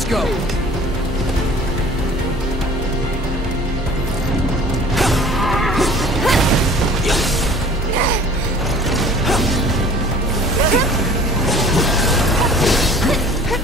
Let's go!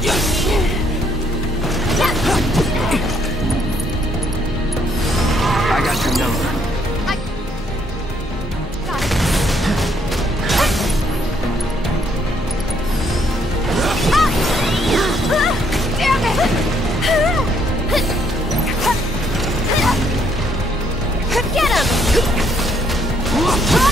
Yes!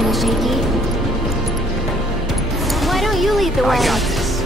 kind of shaky. Why don't you lead the way? I got this.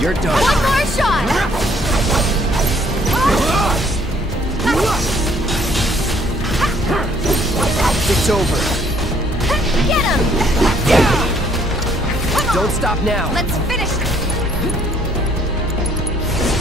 You're done. One more shot! It's over. Get him! Don't stop now. let's finish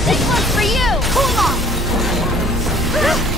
this! One's for you! Cool off!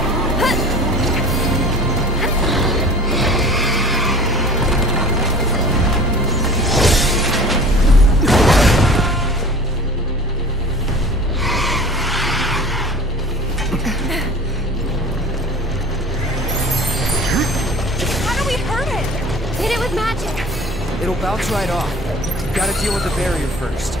It'll bounce right off. Gotta deal with the barrier first.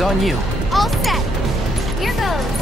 It's on you. All set! Here goes.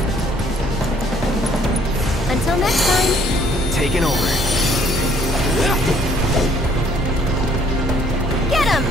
Until next time. Taking over. Get him!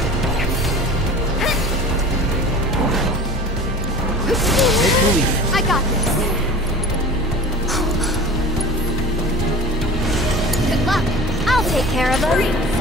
I got this. Good luck. I'll take care of him.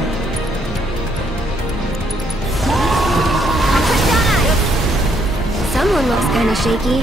Someone looks kind of shaky.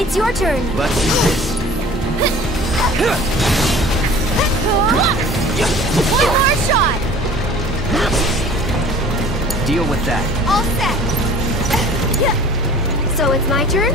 It's your turn. Let's do this. One more shot. Deal with that. All set. So it's my turn?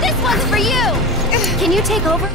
This one's for you. Can you take over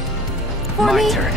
for My me? turn.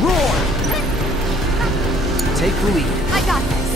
Roar! Take the lead. I got this.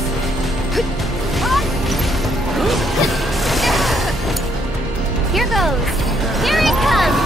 Here goes. Here it comes.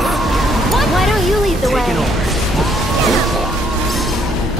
One Why don't you lead the way? Taking over.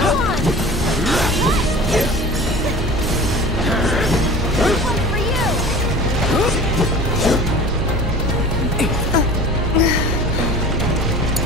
Go on. This one's for you.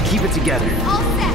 Keep it together. All set.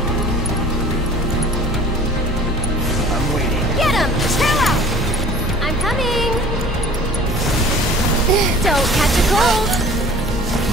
Don't catch a cold.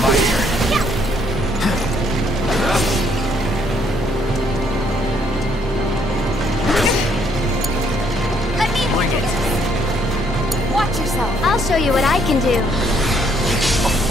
My turn. Yeah. Let me Bring it. watch yourself. I'll show you what I can do.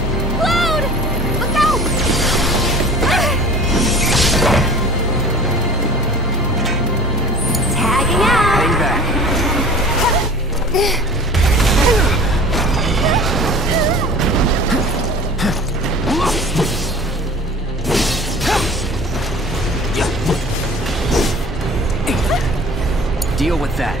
Deal with that.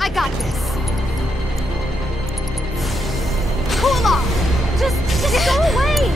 I got this. Cool off. Just, just go away.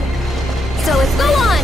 So it's go on.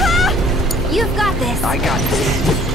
Ah! You've got this. I got this.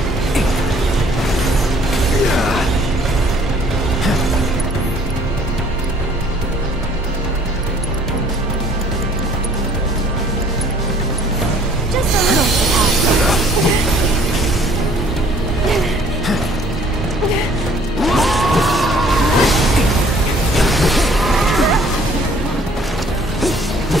Come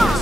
on!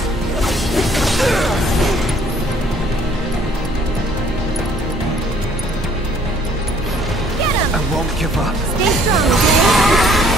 Get him! I won't give up. Stay strong, okay?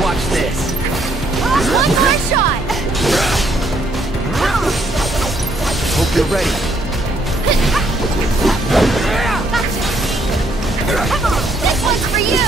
Watch this. One more shot! Hope you're ready. Gotcha! Come on! This one's for you!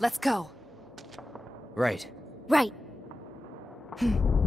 Let's go. Right. Right. Hmm?